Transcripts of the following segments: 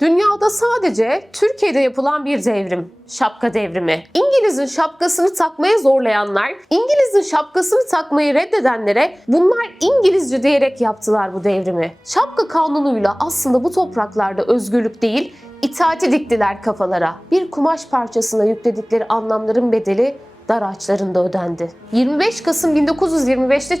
Dünyada sadece Türkiye'de yapılan bir devrim. Şapka devrimi. İngiliz'in şapkasını takmaya zorlayanlar, İngiliz'in şapkasını takmayı reddedenlere bunlar İngilizce diyerek yaptılar bu devrimi. Şapka kanunuyla aslında bu topraklarda özgürlük değil, itaati diktiler kafalara. Bir kumaş parçasına yükledikleri anlamların bedeli dar ağaçlarında ödendi. 25 Kasım 1925'te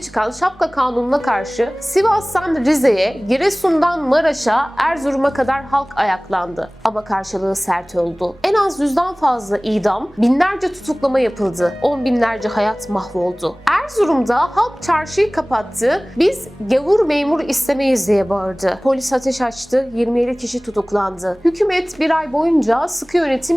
çıkan şapka kanununa karşı Sivas'tan Rize'ye, Giresun'dan Maraş'a, Erzurum'a kadar halk ayaklandı. Ama karşılığı sert oldu. En az yüzden fazla idam, binlerce tutuklama yapıldı. On binlerce hayat mahvoldu. Erzurum'da halk çarşıyı kapattı. Biz gavur memur istemeyiz diye bağırdı. Polis ateş açtı. 27 kişi tutuklandı. Hükümet bir ay boyunca sıkı yönetim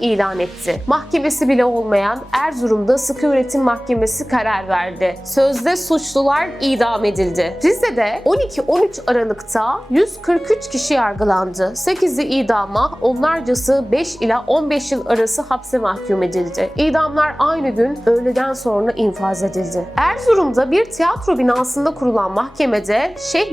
ilan etti. Mahkemesi bile olmayan Erzurum'da sıkı yönetim mahkemesi karar verdi. Sözde suçlular idam edildi. Rize'de 12-13 Aralık'ta 143 kişi yargılandı. 8'i idama, onlarcası 5 ila 15 yıl arası hapse mahkum edildi. İdamlar aynı gün öğleden sonra infaz edildi. Erzurum'da bir tiyatro binasında kurulan mahkemede Şeyh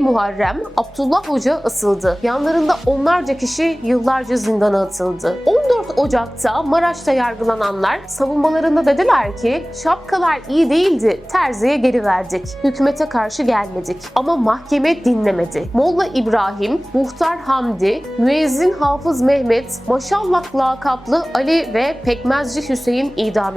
Muharrem Abdullah Hoca asıldı. Yanlarında onlarca kişi yıllarca zindana atıldı. 14 Ocak'ta Maraş'ta yargılananlar savunmalarında dediler ki şapkalar iyi değildi, terziye geri verdik. Hükümete karşı gelmedik. Ama mahkeme dinlemedi. Molla İbrahim, Muhtar Hamdi, Müezzin Hafız Mehmet, Maşallah lakaplı Ali ve Pekmezci Hüseyin idam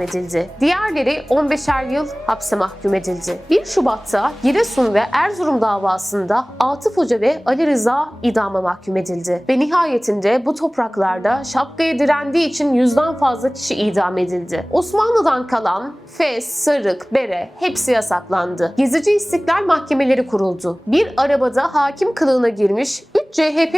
edildi. Diğerleri 15'er yıl hapse mahkum edildi. 1 Şubat'ta Giresun ve Erzurum davasında Atıf Hoca ve Ali Rıza idama mahkum edildi. Ve nihayetinde bu topraklarda şapkaya direndiği için yüzden fazla kişi idam edildi. Osmanlı'dan kalan fes, sarık, bere hepsi yasaklandı. Gezici istiklal mahkemeleri kuruldu. Bir arabada hakim kılığına girmiş 3 CHP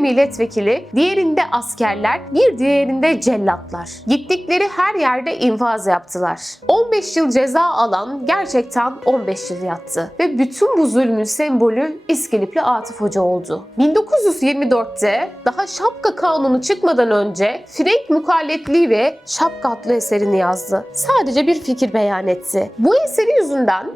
milletvekili, diğerinde askerler, bir diğerinde cellatlar. Gittikleri her yerde infaz yaptılar. 15 yıl ceza alan gerçekten 15 yıl yattı. Ve bütün bu zulmün sembolü İskilipli Atıf Hoca oldu. 1924'te daha şapka kanunu çıkmadan önce Frank Mukalletliği ve Şapka adlı eserini yazdı. Sadece bir fikir beyan etti. Bu eseri yüzünden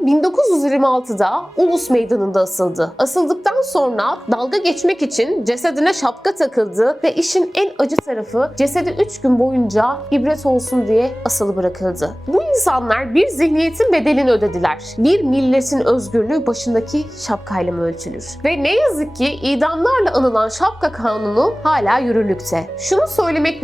1926'da Ulus Meydanı'nda asıldı. Asıldıktan sonra dalga geçmek için cesedine şapka takıldı ve işin en acı tarafı cesedi 3 gün boyunca ibret olsun diye asılı bırakıldı. Bu insanlar bir zihniyetin bedelini ödediler. Bir milletin özgürlüğü başındaki şapkayla mı ölçülür? Ve ne yazık ki idamlarla anılan şapka kanunu hala yürürlükte. Şunu söylemek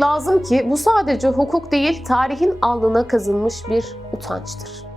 lazım ki bu sadece hukuk değil, tarihin alnına kazınmış bir utançtır.